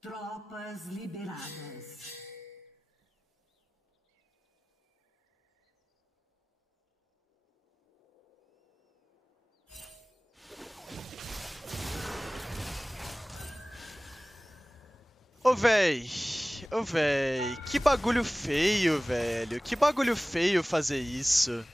Tropas liberadas. Ô, véi. Ô, véi. Que bagulho feio, velho. Que bagulho feio fazer isso.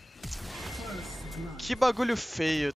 Que bagulho feio.